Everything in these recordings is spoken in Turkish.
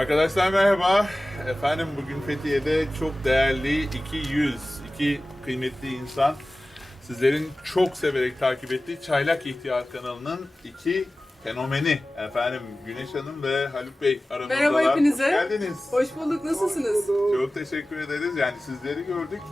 Arkadaşlar merhaba. Efendim bugün Fethiye'de çok değerli 200, iki kıymetli insan sizlerin çok severek takip ettiği Çaylak İhtiyar kanalının iki fenomeni efendim Güneş Hanım ve Haluk Bey aramızdalar. Merhaba hepinize. Hoş geldiniz. Hoş bulduk, nasılsınız? Çok teşekkür ederiz. Yani sizleri gördük.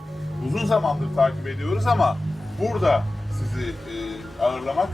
Uzun zamandır takip ediyoruz ama burada sizi e, ağırlamak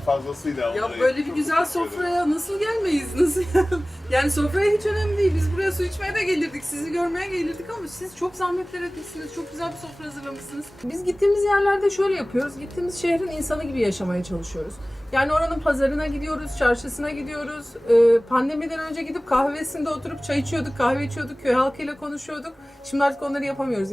fazlasıyla Ya böyle bir Çok güzel teşekkür sofraya nasıl gelmeyiz? Nasıl yani sofraya hiç önemli değil. Biz buraya su içmeye de gelirdik, sizi görmeye gelirdik ama siz çok zahmetler etmişsiniz. Çok güzel bir sofra hazırlamışsınız. Biz gittiğimiz yerlerde şöyle yapıyoruz. Gittiğimiz şehrin insanı gibi yaşamaya çalışıyoruz. Yani oranın pazarına gidiyoruz, çarşısına gidiyoruz. Ee, pandemiden önce gidip kahvesinde oturup çay içiyorduk, kahve içiyorduk, köy halkıyla konuşuyorduk. Şimdi artık onları yapamıyoruz.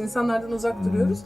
İnsanlardan uzak duruyoruz.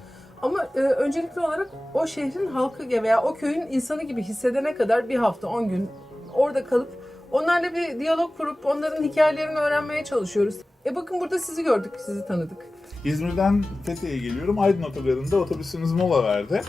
Ama e, öncelikli olarak o şehrin halkı gibi veya o köyün insanı gibi hissedene kadar bir hafta, 10 gün orada kalıp onlarla bir diyalog kurup onların hikayelerini öğrenmeye çalışıyoruz. E bakın burada sizi gördük, sizi tanıdık. İzmir'den Fethiye'ye geliyorum. Aydın otogarında otobüsümüz mola verdi.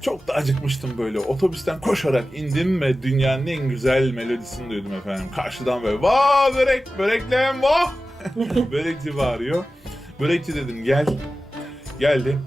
Çok da acıkmıştım böyle. Otobüsten koşarak indim ve dünyanın en güzel melodisini duydum efendim. Karşıdan böyle vah börek, böreklem vah. Börekçi bağırıyor. Börekçi dedim gel. Geldi.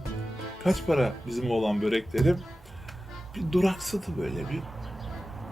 Kaç para bizim olan börek dedim. Bir duraksadı böyle bir.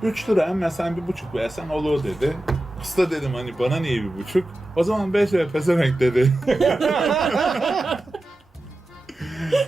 3 lira hemen sen bir buçuk versen olur dedi. Usta dedim hani bana niye bir buçuk? O zaman 5 lira pezevenk dedi.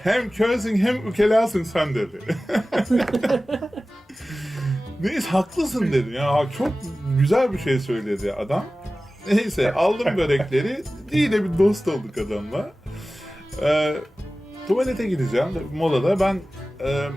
hem körsün hem ükelasın sen dedi. Neyse haklısın dedim ya çok güzel bir şey söyledi adam. Neyse aldım börekleri. İyi de bir dost olduk adamla. Ee, tuvalete gideceğim molada. Ben e,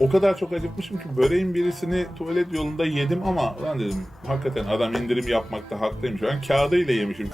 o kadar çok acıkmışım ki böreğin birisini tuvalet yolunda yedim ama lan dedim hakikaten adam indirim yapmakta haklıymış. Ben kağıdıyla yemişim.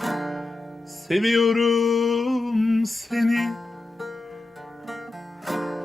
Seviyorum seni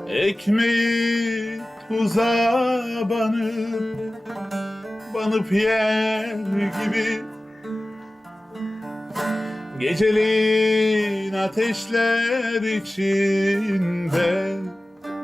Ekmeği tuza banıp Banıp yer gibi Geceliğin ateşler içinde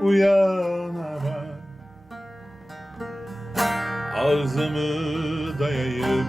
uyanarak Ağzımı dayayıp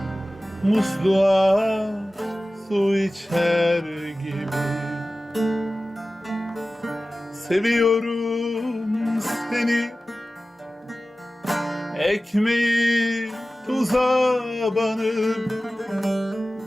musluğa su içer gibi. Seviyorum seni. Ekmeği tuza banıp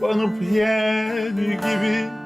Banıp yer gibi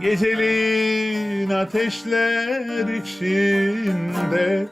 Geceliğin ateşler içinde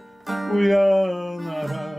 Uyanarak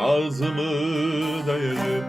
Ağzımı dayayıp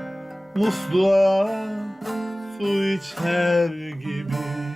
musluğa su içer gibi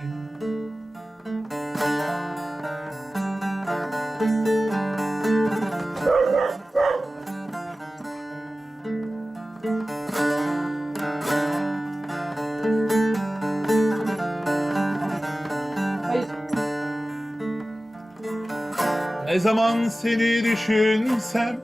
Ne zaman seni düşünsem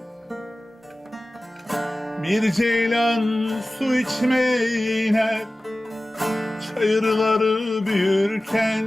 Bir ceylan su içmeye iner Çayırları büyürken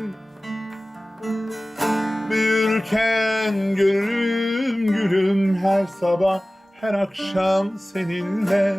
Büyürken görürüm gülüm her sabah her akşam seninle.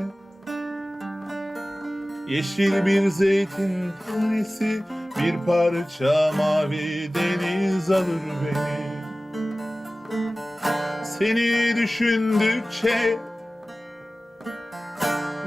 Yeşil bir zeytin tanesi Bir parça mavi deniz alır beni Seni düşündükçe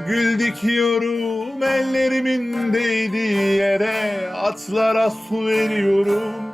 Gül dikiyorum ellerimin değdiği yere Atlara su veriyorum.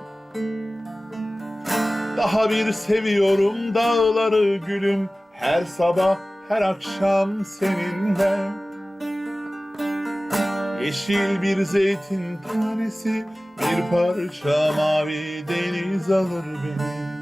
Daha bir seviyorum dağları gülüm Her sabah her akşam seninle. Yeşil bir zeytin tanesi Bir parça mavi deniz alır beni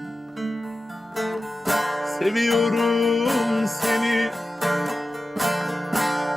Seviyorum seni.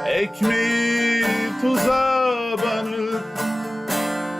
Ekmeği tuza banıp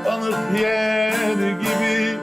Banıp yer gibi.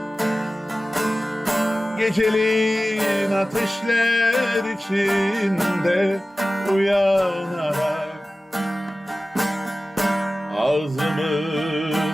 Geceliğin ateşler içinde Uyanarak Ağzımı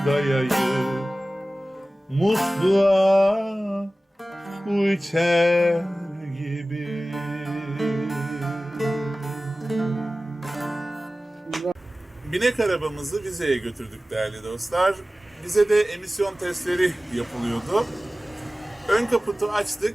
dayayıp musluğa su içer binek arabamızı vizeye götürdük değerli dostlar. Bize de emisyon testleri yapılıyordu. Ön kaputu açtık.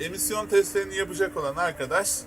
Emisyon testlerini yapacak olan arkadaş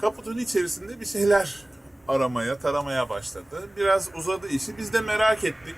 kaputun içerisinde bir şeyler aramaya, taramaya başladı. Biraz uzadı işi. Biz de merak ettik.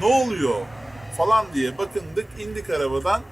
Ne oluyor falan diye bakındık. indik arabadan.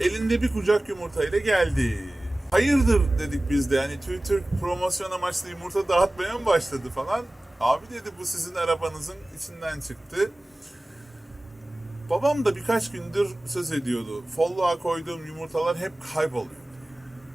Elinde bir kucak yumurtayla geldi. Hayırdır dedik biz de. Hani Türk promosyon amaçlı yumurta dağıtmaya mı başladı falan. Abi dedi bu sizin arabanızın içinden çıktı. Babam da birkaç gündür söz ediyordu. Folluğa koyduğum yumurtalar hep kayboluyor.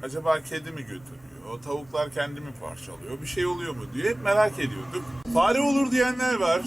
Acaba kedi mi götürüyor? Tavuklar kendi mi parçalıyor? Bir şey oluyor mu diye hep merak ediyorduk. Fare olur diyenler var.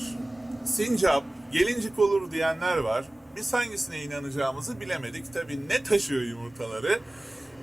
Sincap, gelincik olur diyenler var. Biz hangisine inanacağımızı bilemedik. Tabii ne taşıyor yumurtaları?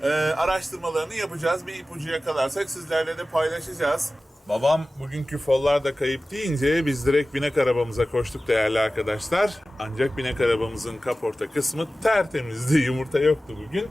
Ee, araştırmalarını yapacağız. Bir ipucu yakalarsak sizlerle de paylaşacağız. Babam bugünkü follar da kayıp deyince biz direkt binek arabamıza koştuk değerli arkadaşlar. Ancak binek arabamızın kaporta kısmı tertemizdi. Yumurta yoktu bugün.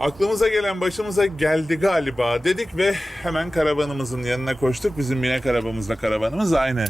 Aklımıza gelen başımıza geldi galiba dedik ve hemen karavanımızın yanına koştuk. Bizim binek arabamızla karavanımız aynı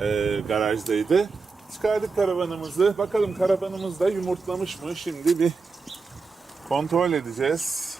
e, garajdaydı. Çıkardık karavanımızı. Bakalım karavanımız da yumurtlamış mı? Şimdi bir kontrol edeceğiz.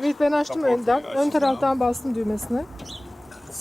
Evet ben açtım Kaportayı önden. açtın, Ön taraftan bastım düğmesine.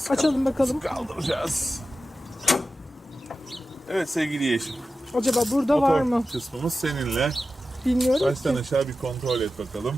Açalım bakalım. Kaldıracağız. Evet sevgili Yeşim. Acaba burada var Motor mı? kısmımız seninle. Bilmiyorum Baştan ki. aşağı bir kontrol et bakalım.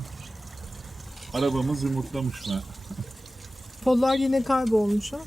Arabamız yumurtlamış mı? Pollar yine kaybolmuş ha.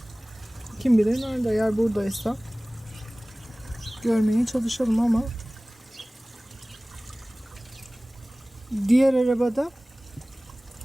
Kim bilir nerede eğer buradaysa. Görmeye çalışalım ama. Diğer arabada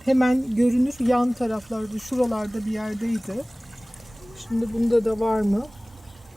hemen görünür yan taraflarda şuralarda bir yerdeydi. Şimdi bunda da var mı?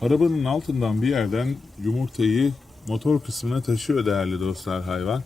Arabanın altından bir yerden yumurtayı motor kısmına taşıyor değerli dostlar hayvan.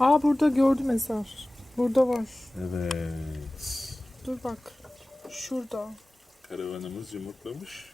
Aa burada gördüm Eser. Burada var. Evet. Dur bak. Şurada. Karavanımız yumurtlamış.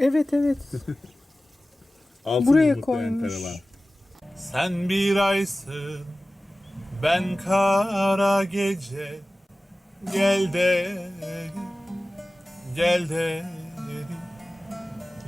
Evet evet. Altın Buraya yumurtlayan koymuş. karavan. Sen bir aysın, ben kara gece. Gel de, gel de,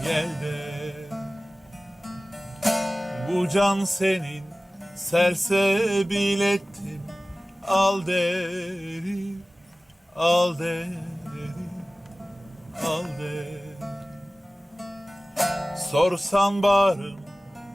gel de. Bu can senin, sersebil ettim. Al derim, al derim, al. Sorsan bağrım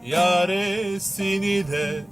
yaresini de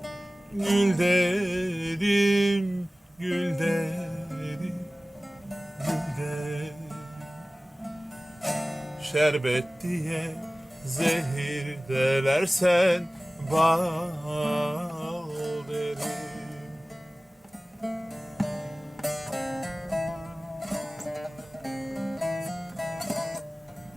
Gül derim, gül derim, gül derim Şerbet diye zehir de versen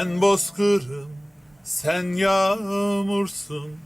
Ben bozkırım, sen yağmursun.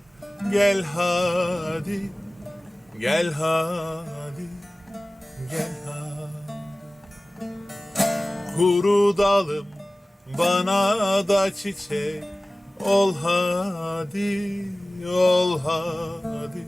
Gel hadi, gel hadi, gel hadi. Kuru dalım, bana da çiçek. Ol hadi, ol hadi,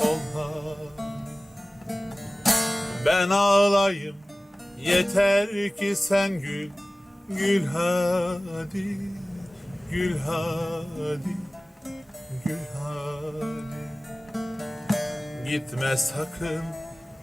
ol hadi. Ben ağlayayım, yeter ki sen gül. Gül hadi, gül hadi, gül hadi. Gitme sakın,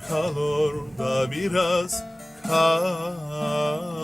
kal orada biraz, kal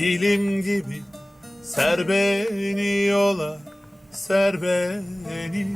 Kilim gibi ser beni yola, ser beni,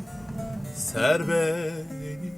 ser beni,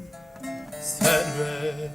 ser beni.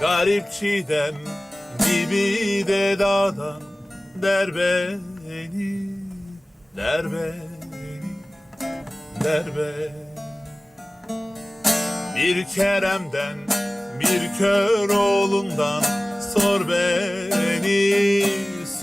Garip gibi de dağdan der beni, der beni, derbe Bir Kerem'den bir kör oğlundan Sor beni,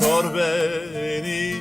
sor beni,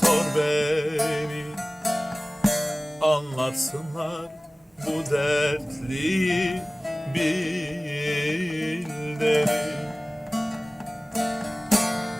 sor beni. Anlatsınlar bu dertliyi billeri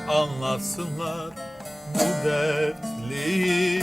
Anlatsınlar bu billeri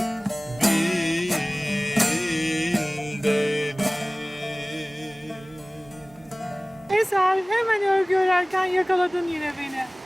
Eser hemen örgü örerken yakaladın yine beni.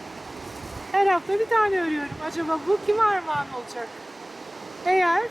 Her hafta bir tane örüyorum. Acaba bu kime armağan olacak? Eğer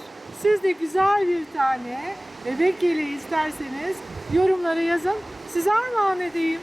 siz de güzel bir tane bebek yeleği isterseniz yorumlara yazın. Size armağan edeyim.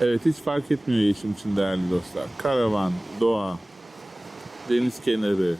Evet hiç fark etmiyor yeşim için değerli dostlar. Karavan, doğa, deniz kenarı.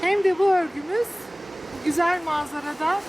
Hem de bu örgümüz güzel manzarada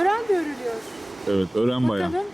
ören de örülüyor. Evet öğren bayan. Bakalım.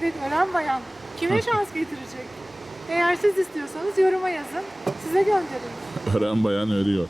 Evet ölen bayan. Kime şans getirecek? Eğer siz istiyorsanız yoruma yazın. Size gönderin. Öğren bayan örüyor.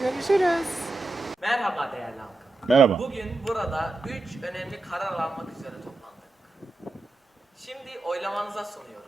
Görüşürüz. Merhaba değerli halkım. Merhaba. Bugün burada 3 önemli karar almak üzere toplandık. Şimdi oylamanıza sunuyorum.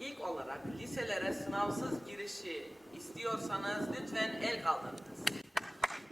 İlk olarak liselere sınavsız girişi istiyorsanız lütfen el kaldırınız.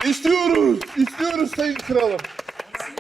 İstiyoruz, istiyoruz sayın kralım.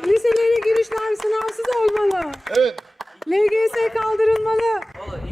Liselere girişler sınavsız olmalı. Evet. LGS kaldırılmalı. Olur.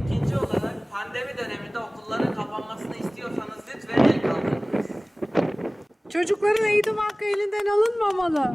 Pandemi döneminde okulların kapanmasını istiyorsanız lütfen el kaldırınız. Çocukların eğitim hakkı elinden alınmamalı.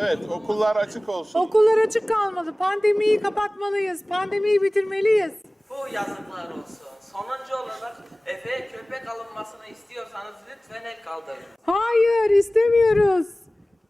Evet, okullar açık olsun. Okullar açık kalmalı. Pandemiyi kapatmalıyız. Pandemiyi bitirmeliyiz. Bu yazıklar olsun. Sonuncu olarak Efe'ye köpek alınmasını istiyorsanız lütfen el kaldırın. Hayır istemiyoruz.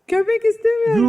Köpek istemiyoruz.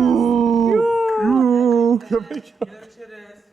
Yok. köpek. Görüşürüz.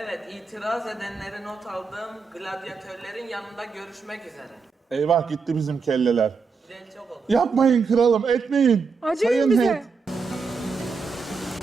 Evet, itiraz edenleri not aldım. Gladyatörlerin yanında görüşmek üzere. Eyvah gitti bizim kelleler. Güzel çok oldu. Yapmayın kralım, etmeyin. Acıyın bize.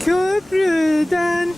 Köprüden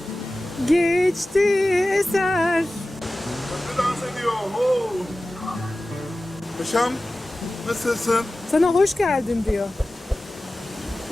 geçti eser. Köprü dans ediyor. ho. Paşam, nasılsın? Sana hoş geldin diyor.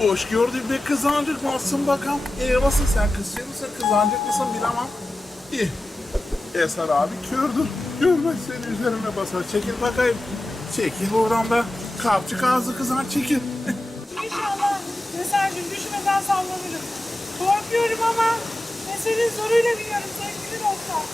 Hoş gördük be kızancık nasılsın bakalım? Nasılsın sen kızcık mısın kızancık mısın bilemem. İyi. Eser abi kördür. Görmez seni üzerine basar. Çekil bakayım. Çekil oradan da. Kapçık ağzı kızan çekil. İnşallah Eser'cim düşmeden sallanırım. Korkuyorum ama Eser'in zoruyla biniyorum sevgili dostlar.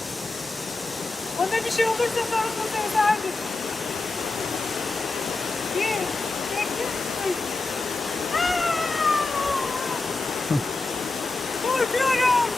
Bana bir şey olursa sorumlusu Eser'dir. Bir, iki, üç. Aa! Korkuyorum.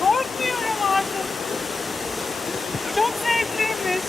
Korkmuyorum artık. Çok zevkliymiş.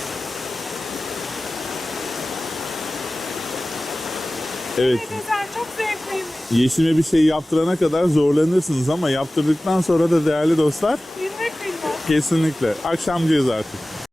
Evet. Eser çok zevkliymiş. Yeşime bir şey yaptırana kadar zorlanırsınız ama yaptırdıktan sonra da değerli dostlar Bilmek bilmez. kesinlikle akşamcıyız artık.